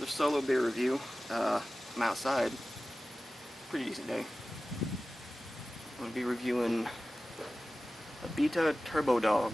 Another solo beer review. Uh, I'm outside. Pretty decent day. I'm going to be reviewing Abita Turbo Dog.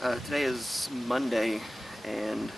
Uh, today is Monday and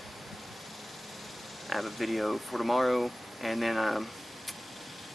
I have a video for tomorrow and then um,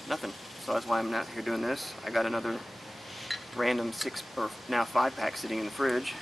nothing. So that's why I'm not here doing this. I got another random six or now five pack sitting in the fridge.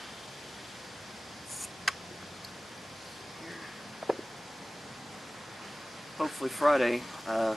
Hopefully Friday. Uh,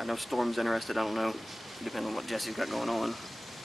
I know Storm's interested. I don't know, depending on what Jesse's got going on.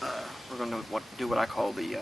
Uh, we're going to what, do what I call the uh,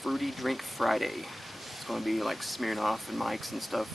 Fruity Drink Friday. It's going to be like Smirnoff and Mike's and stuff.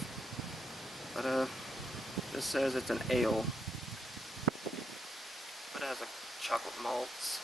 But uh, this says it's an ale. But it has a chocolate malts.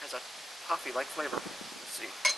It Has a toffee-like flavor. Let's see.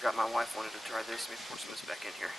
Forgot my wife wanted to try this. Let me pour some of this back in here.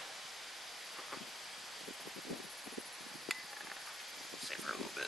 Save her a little bit.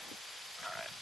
Alright.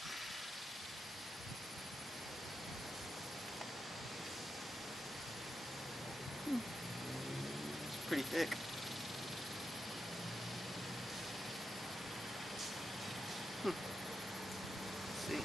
It's pretty thick. Hmm. Let's see.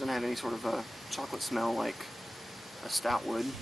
Doesn't have any sort of a chocolate smell like a stout would. I'm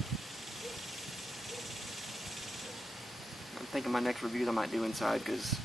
thinking my next review I might do inside because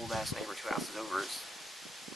old ass neighbor two houses over is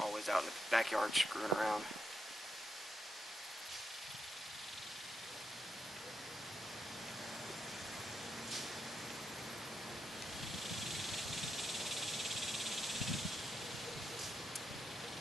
always out in the backyard screwing around.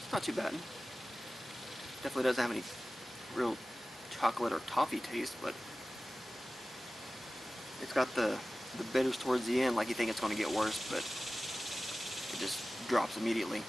It's not too bad definitely doesn't have any real chocolate or toffee taste, but it's got the, the bitters towards the end, like you think it's going to get worse, but it just drops immediately.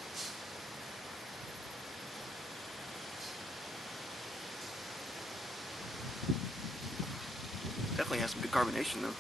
Definitely has some good carbonation though.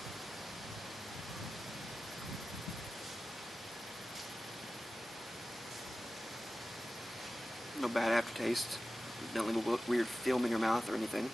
No bad aftertaste. Don't leave a weird film in your mouth or anything.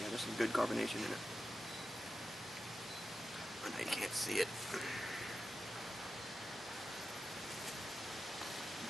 Yeah, there's some good carbonation in it. I know you can't see it.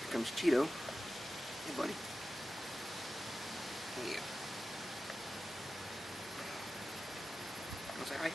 Here comes Cheeto. Hey, buddy. Yeah. Want to say hi?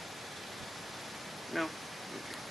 No? Okay.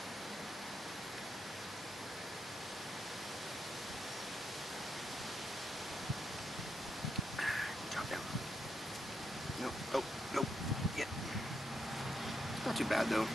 Though.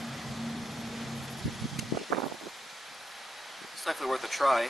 It's definitely worth a try.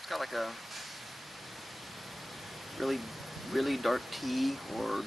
It's got like a really, really dark tea or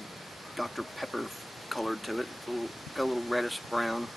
Dr. Pepper colored to it. It's a little, got a little reddish brown.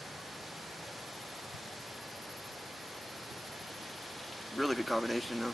Really good combination though.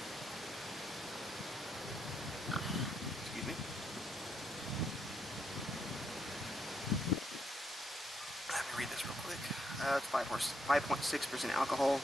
Uh, it's 5.6% alcohol.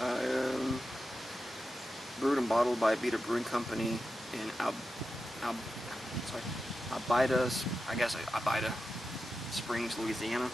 Um, brewed and bottled by Abita Brewing Company in Al, sorry, Abita, I guess Abita Springs, Louisiana.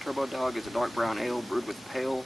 Turbo Dog is a dark brown ale brewed with pale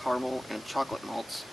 caramel and chocolate malts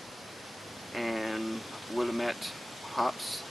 and Willamette hops.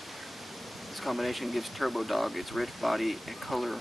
This combination gives Turbo Dog its rich body and color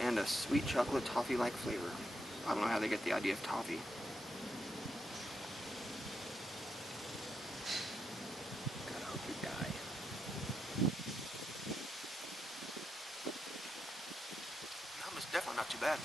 and a sweet chocolate toffee-like flavor. I don't know how they get the idea of toffee. God, hope you die. Yum is definitely not too bad.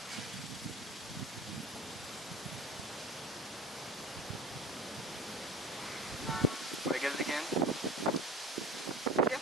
Would I get it again? Yeah.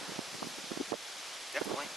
Definitely.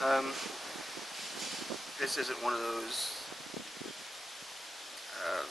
Um, this isn't one of those, uh,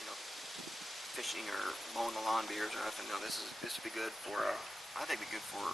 you know, fishing or mowing the lawn beers or nothing. No, this is this would be good for. Uh, I think be good for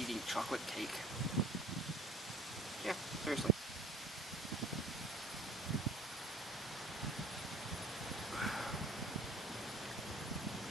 eating chocolate cake. Yeah, seriously.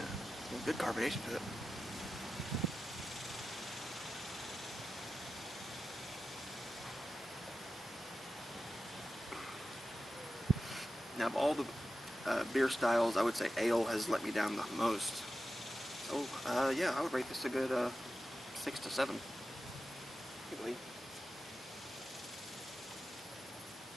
Yeah, good carbonation to it. Now, of all the uh, beer styles, I would say ale has let me down the most. So, uh, yeah, I would rate this a good uh, six to seven. Really.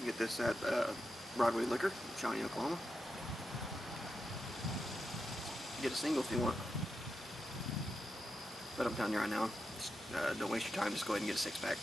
You get this at uh, Broadway Liquor, Shawnee, Oklahoma. Get a single if you want. But I'm telling you right now, uh, don't waste your time. Just go ahead and get a six pack.